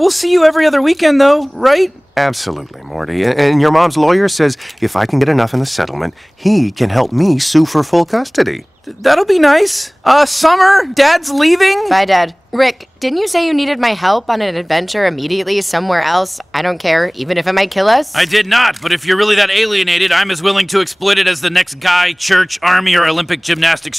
we'll see you every other weekend, though, right? Absolutely, Morty. And- And your mom's lawyer says if I can get enough in the settlement, he can help me sue for full custody. Th- that'll be nice. Uh, Summer, Dad's leaving. Bye, Dad. Rick, didn't you say you needed my help on an adventure immediately somewhere else? I don't care, even if it might kill us. I did not, but if you're really that alienated, I'm as willing to exploit it as the next guy, church, army, or Olympic gymnastics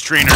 trainer.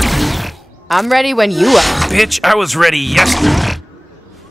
I'm ready when you are. Bitch, I was ready yesterday.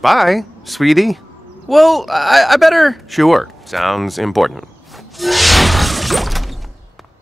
Bye, sweetie. Well, I, I better. Sure, sounds important.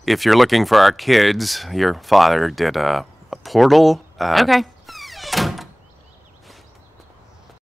If you're looking for our kids, your father did a, a portal. Uh, Okay.